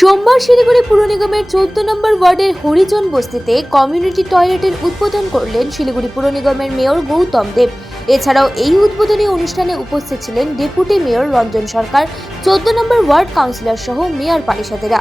সোমবার শিলিগুড়ি পুর নিগমের চোদ্দ নম্বর ওয়ার্ডের হরিজন বস্তিতে কমিউনিটি টয়লেটের উদ্বোধন করলেন শিলিগুড়ি পুর নিগমের মেয়র গৌতম দেব। এছাড়াও এই উদ্বোধনী অনুষ্ঠানে উপস্থিত ছিলেন ডেপুটি মেয়র রঞ্জন সরকার, চোদ্দ নম্বর ওয়ার্ড কাউন্সিলর সহ মেয়র পারিষদেরা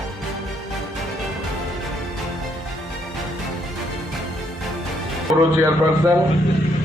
চেয়ারপারসন,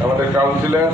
আমাদের কাউন্সিলর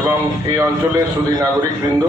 এবং এই অঞ্চলের শুধু নাগরিকবৃন্দ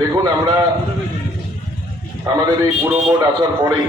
দেখুন, আমরা আমাদের এই পুরো বোর্ড আসার পরেই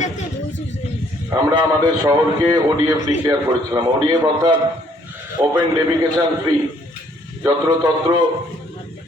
আমরা আমাদের শহরকে ওডিএফ ডিক্লেয়ার করেছিলাম। ওডিএফ অর্থাৎ ওপেন ডেফিকেশন ফ্রি যত্রতত্র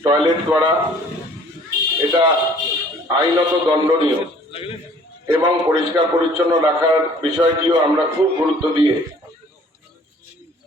টয়লেট করা, এটা আইনত দণ্ডনীয় এবং পরিষ্কার পরিচ্ছন্ন রাখার বিষয়টিও আমরা খুব গুরুত্ব দিয়ে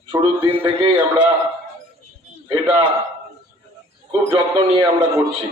শুরুর দিন থেকেই আমরা এটা খুব যত্ন নিয়ে আমরা করছি।